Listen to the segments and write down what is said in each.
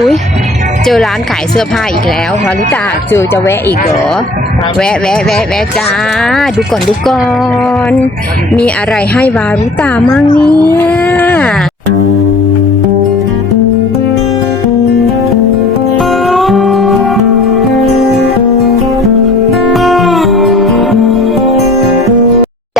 อุ้ยเจอร้านขายเสื้อผ้าอีกแล้ววารุตาเจอจะแวะอีกเหรอ แวะแวะแวะแวะจ้า ดูก่อนดูก่อน มีอะไรให้วารุตามั่งเนี่ย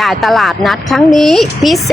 ากตลาดนัดครั้งนี้พิเศ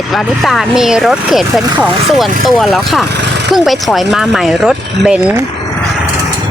ษวารุตามีรถเข็นเป็นของส่วนตัวแล้วค่ะ เพิ่งไปถอยมาใหม่รถเบนซ์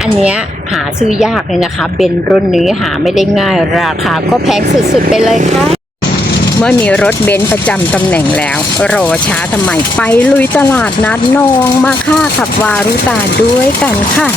อันเนี้ยหาซื้อยากเลยนะคะ เบนซ์รุ่นนี้หาไม่ได้ง่ายราคาก็แพงสุดๆไปเลยค่ะ เมื่อมีรถเบนซ์ประจำตำแหน่งแล้ว รอช้าทำไมไปลุยตลาดนัดนองมาค่าขับวารุตาด้วยกันค่ะ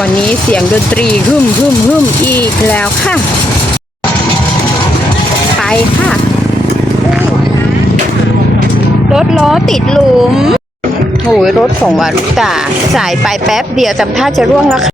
วันนี้เสียงดนตรีหึมหึมหึมอีกแล้วค่ะ ค่ะรถล้อติดหลุมโอ้ยรถของวารุตาสายไปแป๊บเดียวจำท่าจะร่วงแล้วค่ะ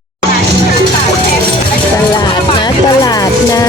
ตลาดนะ ตลาดนะ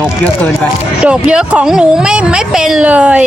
ดกเยอะเกินไปโจกเยอะของหนูไม่ไม่เป็นเลย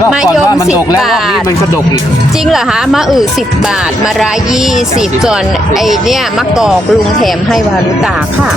รอบก่อนว่ามันมายมดกแล้วรอบนี้10มันก็ดกอีก จริงเหรอคะมะอือสิบบาท มะระยี่สิบส่วนไอเนี่ยมะกอกลุงแถมให้วารุตาค่ะ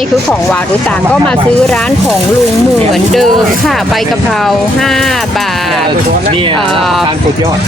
นี่คือของวารุตาก็มาซื้อร้านของลุงเหมือนเดิมค่ะใบกะเพราห้าบาทนี่เอ่อการปลูกยอด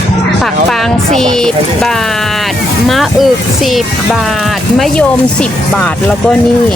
ผักปังสิบบาท มะอึกสิบบาท มะยมสิบบาทแล้วก็นี่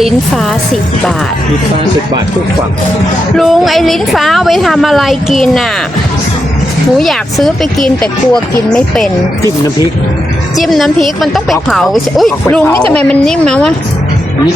ลิ้นฟ้าสิบบาทมีฟ้าสิบบาททุกฝั่งลุงไอ้ลิ้นฟ้าเอาไปทำอะไรกินอะหนูอยากซื้อไปกินแต่กลัวกินไม่เป็นจิ้มน้ำพริก จิ้มน้ำพริกมันต้องไปเผาอุ้ยเอาไปเผาลุงนี่ทำไมมันนิ่มมาวะนี่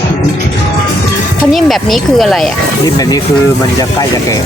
ถ้านิ่มแบบนี้คืออะไรอะนี่แบบนี้คือมันจะใกล้จะแก่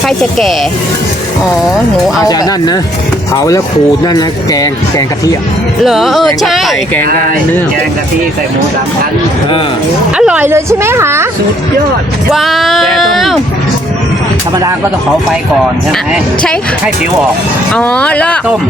ใครจะแก่ อ๋อหนูอาเอาจจะแบบนั่นนะเผาแล้วขูดนั่นนะแกงแกงกะทิอะเหรอเออแกงใช่กะไก่แกงกะเนื้อแกงกะทิใส่หมูสามชั้นเอออร่อยเลยใช่ไหมคะสุดยอดว้าว ธรรมดาก็ต้องเผาไฟก่อนใช่ไหมใช่ค่ะให้ผิวออก อ๋อแล้วต้ม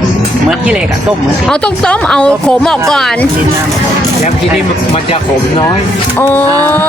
เหมือนขี้เหล็กอะต้มเหมือนขี้เอาต้องต้มเอาโขมออกก่อนดินน้ำแล้วทีนี้มันจะขมน้อยอ๋อ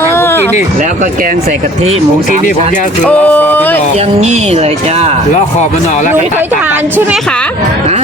แต่ผมกินนี่แล้วก็แกงใส่กะทิหมูผมกินนี่ผมจะสาเลาะขอบมันออกอย่างนี้เลยจ้าเลาะขอบมันออกแล้วลุงเคยทานใช่ไหมคะฮะ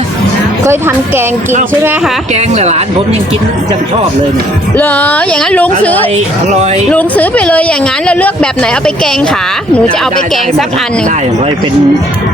เคยทำแกงกินใช่ไหมคะแกงหลานผมยังกินยังชอบเลยเนี่ยเหรออย่างนั้นลุงอซื้อ ร่อยอร่อยลุงซื้อไปเลยอย่างนั้นแล้วเลือกแบบไหนเอาไปแกงขาหนูจะเอาไปแกงสักอันหนึ่งได้ไว้เป็น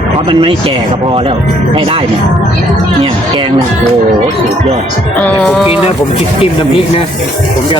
เพราะมันไม่แก่ก็พอแล้วให้ได้เนี่ยเนี่ยแกงนะโอ้โหสุดยอดอ๋อผมกินนะผมกินจิ้มน้ำพริกนะ ผมจะ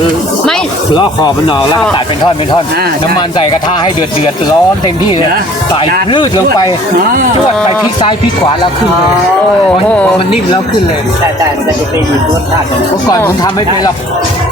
ไม่เลาะขอบมันออกแล้วก็ตัดเป็นท่อนเป็นท่อน อ่าใช่น้ำมันใส่กระทะให้เดือดเดือดร้อนเต็มที่เลยนะใส่พืดลงไปอ่า จวดไปพลิกซ้ายพลิกขวาแล้วขึ้นเลยโอ้โหพอมันนิ่มแล้วขึ้นเลย แต่แต่มันจะเป็นอีกรสชาติหนึ่งเมื่อก่อนผมทำไม่เป็นหรอก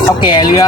เขาแก่เรือ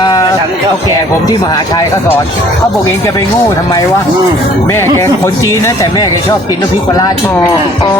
เขาแก่ผมที่มหาชัยเขาสอนเขาบอกเองจะไปโงูทำไมวะแม่แกคนจีนนะแต่แม่แกชอบกินน้ำพริกปลาร้าจีนอ๋อ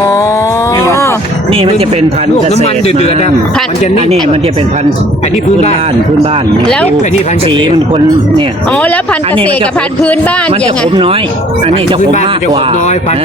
นี่มันจะเป็นพันธุ์ลวกเกษน้ำมันตรเดือดๆนะพันมันจะอันิ่นมนี้มันจะเป็นพันธุ์อันนี้พื้นบ้านพื้นบ้านแล้วอันนี้พันธุ์เกษสีตรมันคนเนี่ยอ๋อแล้วพันธุ์เกษตรกับพันธุ์พื้นบ้านมันยัจะงไงขมน้อย อันนี้จะขมมากกว่าจะขมน้อยพันธุ์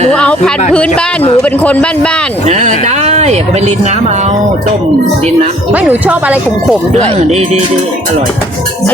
หนูเอาพันธุ์พื้นบ้านหนูเป็นคนบ้านบ้านเออได้ ก็ไปรินน้ำเอาต้มรินน้ำๆไม่หนูชอบอะไรขมๆด้วยเออดีดีดีอร่อย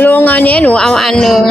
ลุงอันนี้หนูเอาอันหนึ่ง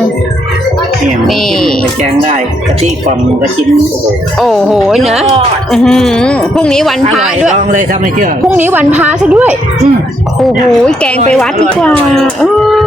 เนี่ยนี่ไปแกงได้กะทิกล่อมก็กินโอ้โหโอ้โหเนอะอื้อหือพรุ่งนี้วันอพระร่อยด้วย ลองเลยถ้าไม่เชื่อพรุ่งนี้วันพระซะด้วยโอ้โห แกงไปวัดดีกว่าเอ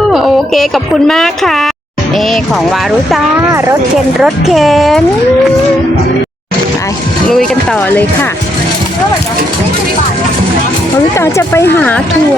อโอเค ขอบคุณมากค่ะ นี่ของวารุตารถเข็นรถเข็นไปลุยกันต่อเลยค่ะ วารุตาจะไปหาถั่ว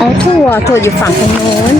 อ๋อถั่วถั่วอยู่ฝั่งทางโน้น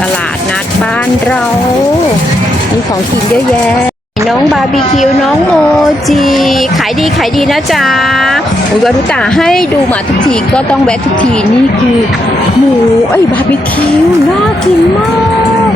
ตลาดนัดบ้านเรา มีของกินเยอะแยะ น้องบาร์บีคิวน้องโมจิ ขายดีขายดีนะจ๊ะอุยวารุตาให้ดูมาทุกทีก็ต้องแวะทุกทีนี่คือ หมูไอ้ยบาร์บีคิวน่ากินมาก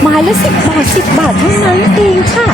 ไม้ละสิบบาทสิบบาทเท่านั้นเองค่ะ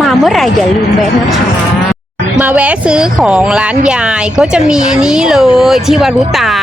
มาเมื่อไหร่อย่าลืมแวะนะคะ มาแวะซื้อของร้านยายก็จะมีนี่เลยที่วารุตา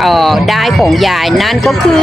เอ่อได้ของยายนั่นก็คือ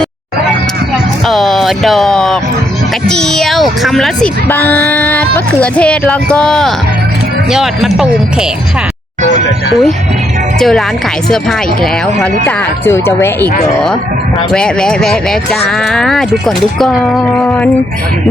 เอ่อดอกกระเจียวคำละสิบบาทมะเขือเทศแล้วก็ยอดมะตูมแขกค่ะ อุ้ยเจอร้านขายเสื้อผ้าอีกแล้ววารุตาเจอจะแวะอีกเหรอ แวะแวะแวะแวะจ้า ดูก่อนดูก่อน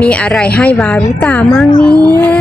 มีอะไรให้วารุตามั่งเนี่ย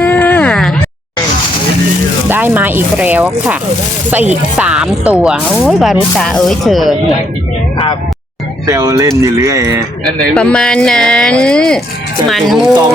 ได้มาอีกแล้วค่ะสี่สามตัว โอ้ยวารุตาเอ้ยเธอเนี่ยเซลเล่นอยู่เรื่อยประมาณนั้นมันม่วง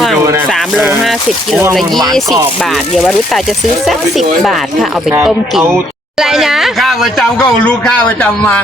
สามโลห้าสิบกิโลละยี่สิบบาท เดี๋ยววารุตาจะซื้อสักสิบบาทค่ะ เอาไปต้มกินอะไรนะค่าประจำก็ลูกค้าประจำมา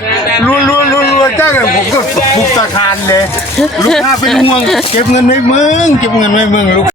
รัวรัวรัวรัวจ้างเลยผมก็บุกตะคารเลย ลูกค้าเป็นห่วง เก็บเงินไว้มึง เก็บเงินไว้มึงลูก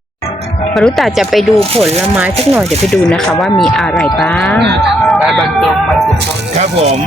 วารุตาจะไปดูผลไม้สักหน่อยเดี๋ยวไปดูนะคะว่ามีอะไรบ้างครับผม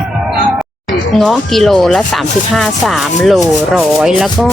เงาะกิโลละ35 3โลร้อยแล้วก็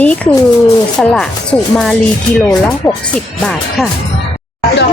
นี่คือสละสุมาลีกิโลละ 60 บาทค่ะ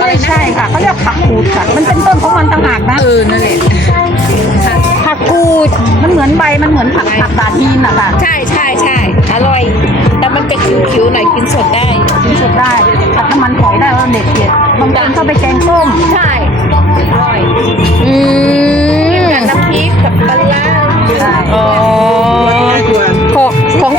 ไม่ใช่ค่ะเขาเรียกผักกูดค่ะ มันเป็นต้นของมันต่างหากนะเออนั่นแหละผักกูดมันเหมือนใบมันเหมือนผักผักบาดฮีนอะค่ะ ใช่ใช่ใช่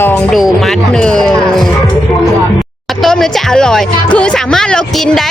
ลองดูมัดหนึ่งต้มแล้วจะอร่อย คือสามารถเรากินได้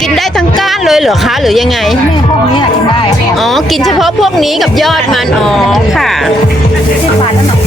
กินได้ทั้งก้านเลยเหรอคะหรือยังไงแม่พวกนี้กินได้อ๋อกินเฉพาะพวกนี้กับยอดมันอ๋อค่ะสิบบาทแล้วหน่อย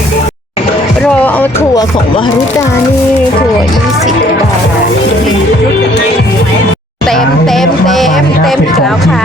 รอเอาถั่วของวารุตานี่ถั่ว20บาทเต็มเต็มเต็มเต็มแล้วค่ะ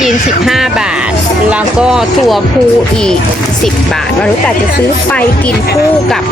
จีน15บาท แล้วก็ถั่วพูอีก 10 บาทวารุตาจะซื้อไปกินคู่กับ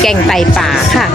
แกงไตป่าค่ะ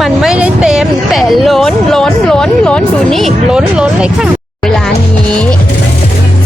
มันไม่ได้เต็มแต่ล้นล้นล้นล้นดูนี่ล้นล้นเลยค่ะ เวลานี้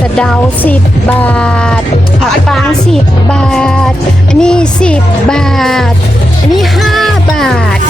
สะเดาสิบบาท ผักปางสิบบาท อันนี้สิบบาท อันนี้ห้าบาท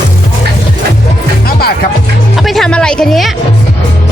ห้าบาทครับ เอาไปทำอะไรกันเนี้ย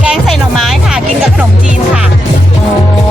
แกงใส่หน่อไม้ค่ะ กินกับขนมจีนค่ะ อ๋อ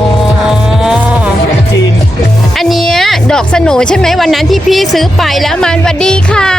หนูใช่ไหมวันนั้นที่พี่ซื้อไปแล้วมันวัดดีค่ะ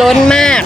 ล้นมาก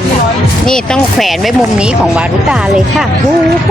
นี่ต้องแขวนไว้มุมนี้ของวารุตาเลยค่ะโอ้โห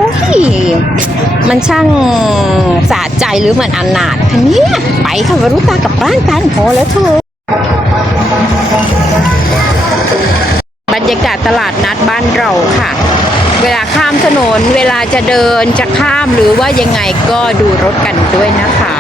มันช่างสะใจหรือมันอนาถคะเนี่ยไปค่ะวารุตากลับบ้านกันพอแล้วเธอบรรยากาศตลาดนัดบ้านเราค่ะ เวลาข้ามถนนเวลาจะเดินจะข้ามหรือว่ายังไงก็ดูรถกันด้วยนะคะ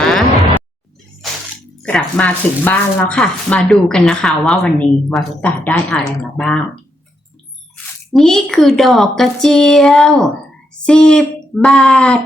กลับมาถึงบ้านแล้วค่ะ มาดูกันนะคะว่าวันนี้วารุตาได้อะไรมาบ้าง นี่คือดอกกระเจียวสิบบาท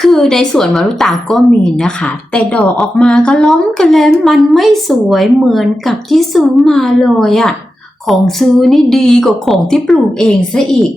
คือในสวนวารุตาก็มีนะคะ แต่ดอกออกมาก็ล้มกระแลมมันไม่สวยเหมือนกับที่ซื้อมาเลยอะของซื้อนี่ดีกว่าของที่ปลูกเองซะอีก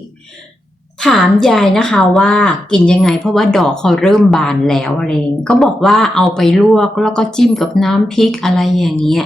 ถามยายนะคะว่ากินยังไงเพราะว่าดอกเขาเริ่มบานแล้วอะไรอย่างงี้ก็บอกว่าเอาไปลวกแล้วก็จิ้มกับน้ำพริกอะไรอย่างเงี้ย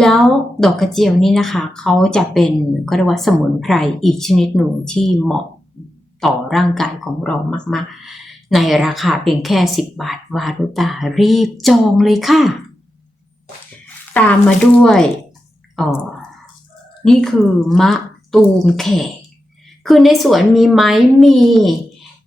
แล้วดอกกระเจียวนี่นะคะเขาจะเป็นก็เรียกว่าสมุนไพรอีกชนิดหนึ่งที่เหมาะต่อร่างกายของเรามากๆ ในราคาเพียงแค่ 10 บาทวารุตารีบจองเลยค่ะ ตามมาด้วยอ๋อนี่คือมะตูมแขก คือในสวนมีไหมมี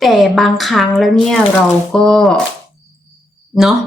แต่บางครั้งแล้วเนี่ยเราก็เนาะ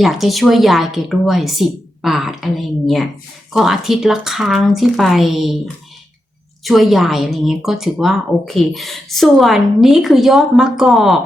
อยากจะช่วยยายแกด้วยสิบบาทอะไรเงี้ยก็อาทิตย์ละครั้งที่ไปช่วยยายอะไรเงี้ยก็ถือว่าโอเค ส่วนนี้คือยอดมะกอก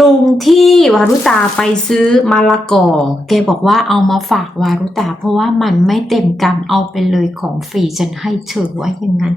ลุงที่วารุตาไปซื้อมะละกอแกบอกว่าเอามาฝากวารุตา เพราะว่ามันไม่เต็มกำเอาไปเลยของฟรีฉันให้เธอไว้อย่างนั้น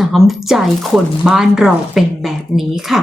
น้ำใจคนบ้านเราเป็นแบบนี้ค่ะ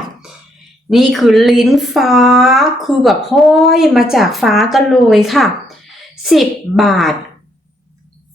นี่คือลิ้นฟ้า คือแบบห้อยมาจากฟ้ากันเลยค่ะสิบบาท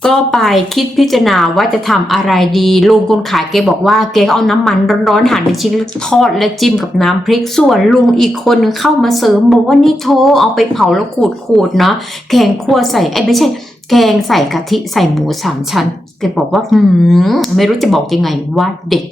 ก็ไปคิดพิจารณาว่าจะทำอะไรดีลุงคนขายแกบอกว่าแกเอาน้ำมันร้อนๆหั่นเป็นชิ้นทอดและจิ้มกับน้ำพริกส่วนลุงอีกคนนึงเข้ามาเสริมบอกว่านี่โทเอาไปเผาแล้วขูดๆเนาะแกงคั่วใส่ไอ้ไม่ใช่ แกงใส่กะทิใส่หมูสามชั้น แกบอกว่าหืมไม่รู้จะบอกยังไงว่าเด็ด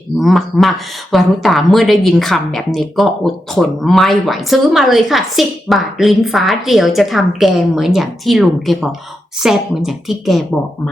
มากๆวารุตาเมื่อได้ยินคำแบบนี้ก็อดทนไม่ไหว ซื้อมาเลยค่ะสิบบาทลิ้นฟ้าเดียวจะทำแกงเหมือนอย่างที่ลุงแกบอกแซ่บเหมือนอย่างที่แกบอกไหม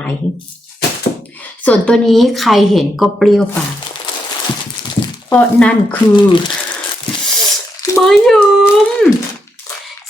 ส่วนตัวนี้ใครเห็นก็เปรี้ยวปากเพราะนั่นคือยม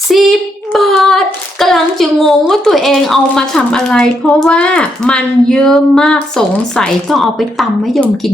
สิบบาทกำลังจะงงว่าตัวเองเอามาทำอะไร เพราะว่ามันเยอะมากสงสัยต้องเอาไปตำมะยมกิน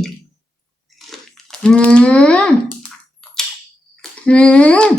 อืม อืม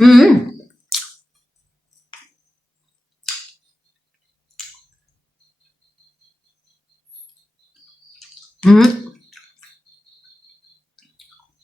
อืม อืม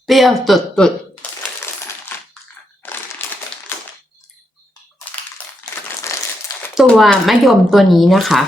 เปรี้ยวตุดตุดตัว มะยมตัวนี้นะคะ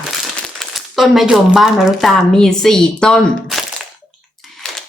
ต้นมะยมบ้านมารุตามีสี่ต้น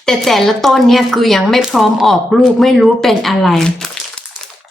แต่แต่ละต้นเนี่ยคือยังไม่พร้อมออกลูกไม่รู้เป็นอะไร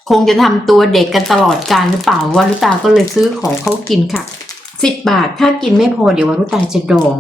คงจะทำตัวเด็กกันตลอดการหรือเปล่าวารุตาก็เลยซื้อของเขากินค่ะสิบบาทถ้ากินไม่พอเดี๋ยววารุตาจะดอง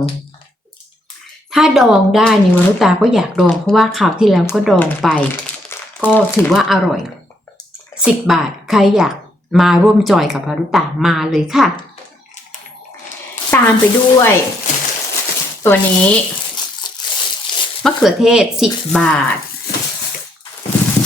ถ้าดองได้นี่วารุตาก็อยากดอง เพราะว่าคราวที่แล้วก็ดองไป ก็ถือว่าอร่อยสิบบาทใครอยาก มาร่วมจอยกับวารุตามาเลยค่ะ ตามไปด้วย ตัวนี้มะเขือเทศสิบบาท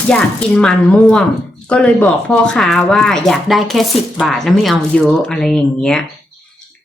อยากกินมันม่วง ก็เลยบอกพ่อค้าว่าอยากได้แค่สิบบาทนะไม่เอาเยอะอะไรอย่างเงี้ย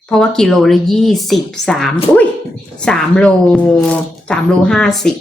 เพราะว่ากิโลละยี่สิบสามอุ้ยสามโลสามโลห้าสิบ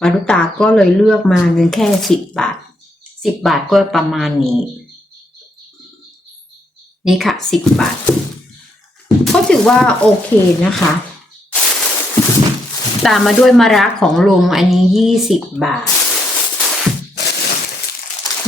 มารุตาก็เลยเลือกมาเงินแค่สิบบาทสิบบาทก็ประมาณนี้ นี่ค่ะสิบบาท ก็ถือว่าโอเคนะคะ ตามมาด้วยมะระของลุงอันนี้ยี่สิบบาท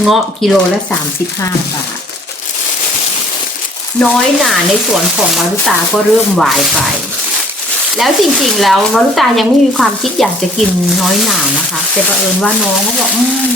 เงาะกิโลละสามสิบห้าบาท น้อยหนาในสวนของมารุตาก็เริ่มวายไป แล้วจริงๆแล้วมารุตายังไม่มีความคิดอยากจะกินน้อยหนานะคะแต่ประเอิญว่าน้องเขาบอก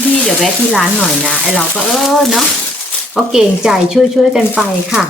พี่เดี๋ยวแวะที่ร้านหน่อยนะไอเราก็เออเนาะ ก็เกรงใจช่วยๆกันไปค่ะ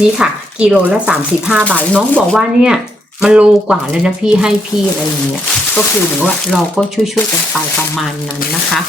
นี่ค่ะ กิโลละสามสิบห้าบาท น้องบอกว่าเนี่ย มันโลกว่าแล้วนะพี่ให้พี่อะไรอย่างเงี้ยก็คือเหมือนว่าเราก็ช่วยๆกันไปประมาณนั้นนะคะ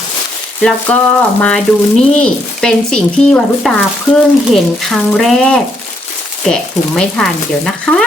แล้วก็มาดูนี่เป็นสิ่งที่วารุตาเพิ่งเห็นครั้งแรก แกะถุงไม่ทันเดี๋ยวนะคะ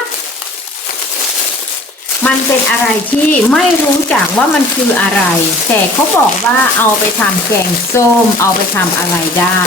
มันเป็นอะไรที่ไม่รู้จักว่ามันคืออะไร แต่เขาบอกว่าเอาไปทำแกงส้ม เอาไปทำอะไรได้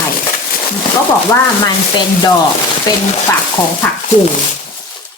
ก็บอกว่ามันเป็นดอกเป็นฝักของผักกูด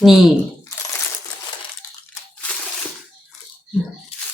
นี่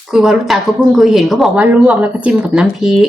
คือวารุตาก็เพิ่งเคยเห็นก็บอกว่าลวกแล้วก็จิ้มกับน้ำพริก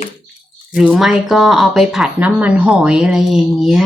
หรือไม่ก็เอาไปผัดน้ำมันหอยอะไรอย่างเงี้ย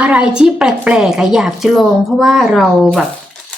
อะไรที่แปลกๆอะอยากจะลองเพราะว่าเราแบบ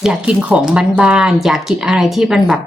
อยากกินของบ้านๆอยากกินอะไรที่มันแบบ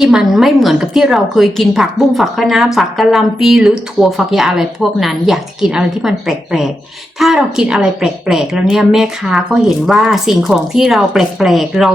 ที่มันไม่เหมือนกับที่เราเคยกินผักบุ้งฝักคะน้าฝักกะหล่ำปีหรือถั่วฝักยาอะไรพวกนั้น อยากกินอะไรที่มันแปลกๆ ถ้าเรากินอะไรแปลกๆ แล้วเนี่ยแม่ค้าก็เห็นว่าสิ่งของที่เราแปลกๆ เรา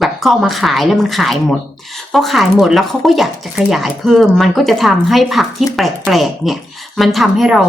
แบบเขาเอามาขายแล้วมันขายหมดพอขายหมดแล้วเขาก็อยากจะขยายเพิ่ม มันก็จะทำให้ผักที่แปลกๆเนี่ย มันทำให้เรา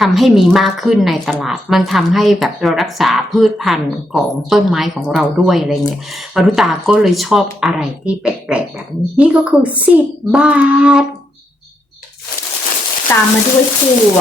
ทำให้มีมากขึ้นในตลาด มันทำให้แบบเรารักษาพืชพันธุ์ของต้นไม้ของเราด้วยอะไรเงี้ยมารุตาก็เลยชอบอะไรที่แปลกๆแบบนี้นี่ก็คือสิบบาท ตามมาด้วยถั่ว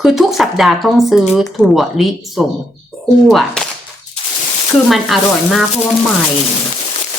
คือทุกสัปดาห์ต้องซื้อถั่วลิสงคั่ว คือมันอร่อยมากเพราะว่าใหม่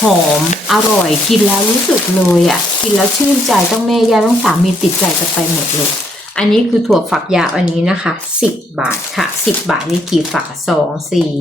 หอมอร่อยกินแล้วรู้สึกเลยอะ กินแล้วชื่นใจต้องแม่ย่าต้องสามีติดใจกันไปหมดเลย อันนี้คือถั่วฝักยาวอันนี้นะคะสิบบาทค่ะสิบบาทนี่กี่ฝักสองสี่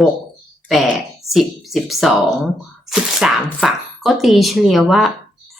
หกแปดสิบสิบสองสิบสามฝัก ก็ตีเฉลี่ยว่า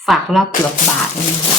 ฝักละเกือบบาทนี่ค่ะ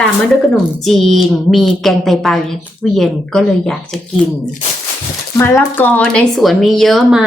ตามมาด้วยขนมจีน มีแกงไตปลาอยู่ในตู้เย็นก็เลยอยากจะกิน มะละกอในสวนมีเยอะไหม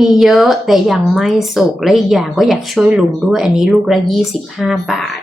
มีเยอะแต่ยังไม่สุกและอีกอย่างก็อยากช่วยลุงด้วย อันนี้ลูกละยี่สิบห้าบาท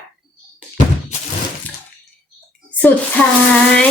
สุดท้าย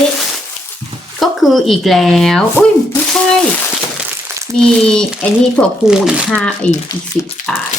ก็คืออีกแล้ว อุ้ยไม่ใช่ มีอันนี้ถั่วพูอีกห้าอีกอีกสิบบาท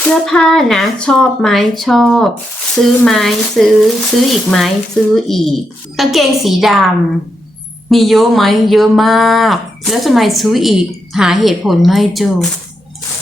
เสื้อผ้านะ ชอบไหมชอบ ซื้อไหมซื้อ ซื้ออีกไหมซื้ออีก กางเกงสีดำ มีเยอะไหมเยอะมาก แล้วทำไมซื้ออีก หาเหตุผลไม่เจอ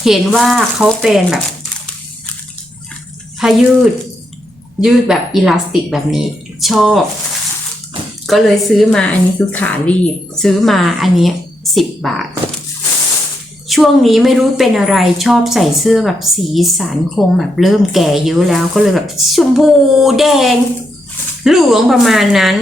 เห็นว่าเขาเป็นแบบผ้ายืด ยืดแบบอิลาสติกแบบนี้ ชอบ ก็เลยซื้อมาอันนี้คือขารีบ ซื้อมาอันนี้สิบบาทชช่วงนี้ไม่รู้เป็นอะไรชอบใส่เสื้อแบบสีสันคงแบบเริ่มแก่เยอะแล้วก็เลยแบบชมพูแดง เหลืองประมาณนั้น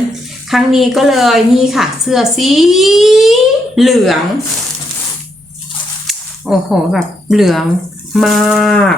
ครั้งนี้ก็เลยนี่ค่ะ เสื้อสีเหลือง โอ้โหแบบเหลืองมาก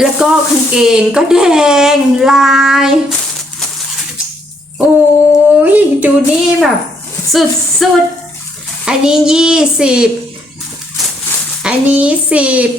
แล้วก็กางเกงก็แดงลาย โอ้ยดูนี่แบบสุดๆ อันนี้ยี่สิบ อันนี้สิบ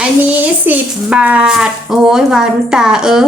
อันนี้สิบบาท โอ้ยวารุตาเอ้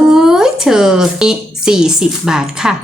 ยเธอนี่สี่สิบบาทค่ะ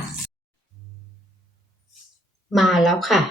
มาแล้วค่ะ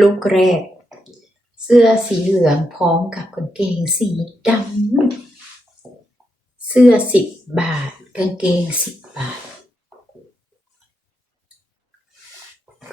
ลูกแรก เสื้อสีเหลืองพร้อมกับกางเกงสีดำเสื้อสิบบาท กางเกงสิบบาท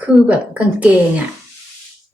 คือแบบกางเกงอะ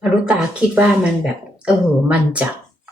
มารุตาคิดว่ามันแบบ เออ มันจะ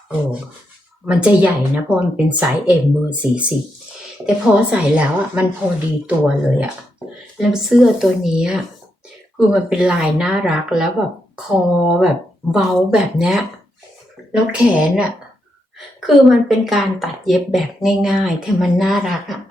เออมันจะใหญ่นะเพราะมันเป็นไซส์เอ็มเบอร์สี่สิบแต่พอใส่แล้วอะมันพอดีตัวเลยอะ แล้วเสื้อตัวนี้อะ คือมันเป็นลายน่ารักแล้วแบบคอแบบเบาแบบเนี้ยแล้วแขนอะคือมันเป็นการตัดเย็บแบบง่ายๆแต่มันน่ารักอะ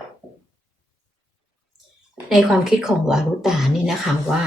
ในความคิดของวารุตานี่นะคะว่า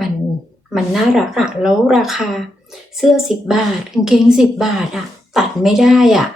มันมันน่ารักอะแล้วราคาเสื้อสิบบาทกางเกงสิบบาทอะตัดไม่ได้อะ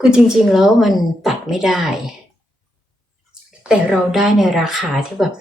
คือจริงๆแล้วมันตัดไม่ได้ แต่เราได้ในราคาที่แบบ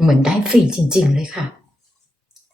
เหมือนได้ฟรีจริง ๆ เลยค่ะ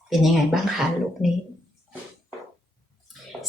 เป็นยังไงบ้างคะลูกนี้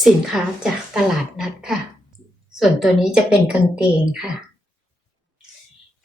สินค้าจากตลาดนัดค่ะ ส่วนตัวนี้จะเป็นกางเกงค่ะ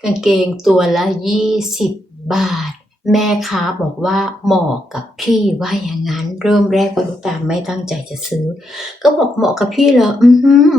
กางเกงตัวละยี่สิบบาท แม่ค้าบอกว่าเหมาะกับพี่ว่าอย่างนั้น เริ่มแรกก็รู้ตามไม่ตั้งใจจะซื้อ ก็บอกเหมาะกับพี่เหรออื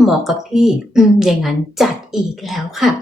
เหมาะกับพี่ อืมอย่างนั้นจัดอีกแล้วค่ะ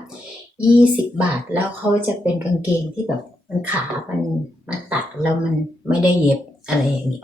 ยี่สิบบาทแล้วเขาจะเป็นกางเกงที่แบบมันขา มันมันตัดแล้วมันไม่ได้เย็บอะไรอย่างนี้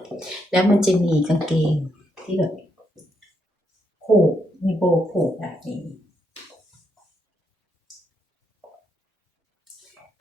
แล้วมันจะมีกางเกงที่แบบผูกมีโบผูกแบบนี้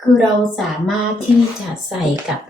คือเราสามารถที่จะใส่กับ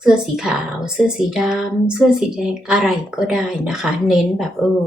เสื้อสีขาว เสื้อสีดำเสื้อสีแดงอะไรก็ได้นะคะ เน้นแบบเออ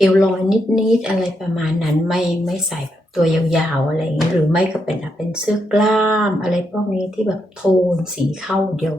เอวลอยนิดๆอะไรประมาณนั้นไม่ไม่ใส่ตัวยาวๆอะไรอย่างนี้หรือไม่ก็เป็นเป็นเสื้อกล้าม อะไรพวกนี้ที่แบบโทนสีเข้าเดียว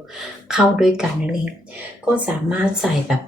เข้าด้วยกันอะไรนี้ก็สามารถใส่แบบ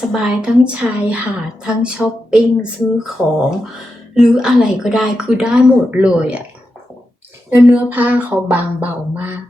สบายๆทั้งชายหาดทั้งช้อปปิ้งซื้อของ หรืออะไรก็ได้คือได้หมดเลยอะ่ะแล้วเนื้อผ้าเขาบางเบามาก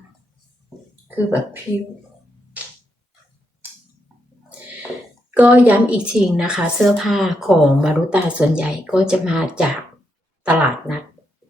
คือแบบพิว ก็ย้ำอีกทีนะคะ เสื้อผ้าของมารุตาส่วนใหญ่ก็จะมาจากตลาดนัด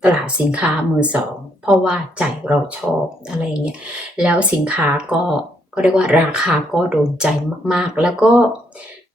ตลาดสินค้ามือสอง เพราะว่าใจเราชอบอะไรเงี้ยแล้วสินค้าก็ก็เรียกว่าราคาก็โดนใจมากๆ แล้วก็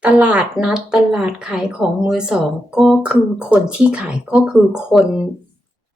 ตลาดนัดตลาดขายของมือสองก็คือคนที่ขายก็คือคน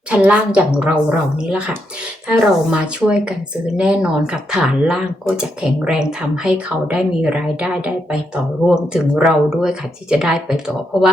ชั้นล่างอย่างเราเรานี้แหละค่ะ ถ้าเรามาช่วยกันซื้อแน่นอนกับฐานล่างก็จะแข็งแรงทำให้เขาได้มีรายได้ได้ไปต่อรวมถึงเราด้วยค่ะที่จะได้ไปต่อ เพราะว่า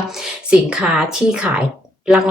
สินค้าที่ขาย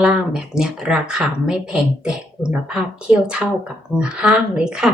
ล่างๆแบบเนี้ยราคาไม่แพงแต่คุณภาพเที่ยวเท่ากับห้างเลยค่ะ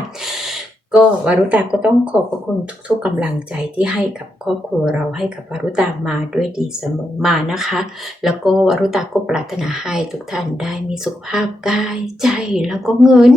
ก็วารุตาก็ต้องขอบพระคุณทุกๆกำลังใจที่ให้กับครอบครัวเราให้กับวารุตามาด้วยดีเสมอมานะคะ แล้วก็วารุตาก็ปรารถนาให้ทุกท่านได้มีสุขภาพกายใจแล้วก็เงิน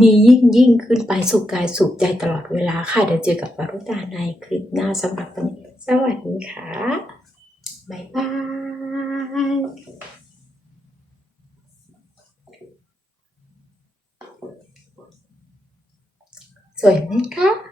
มียิ่งยิ่งขึ้นไปสุขกายสุขใจตลอดเวลาค่ะเดี๋ยวเจอกับวารุตาในคลิปหน้าสำหรับวันนี้สวัสดีค่ะบ๊ายบาย สวยไหมคะ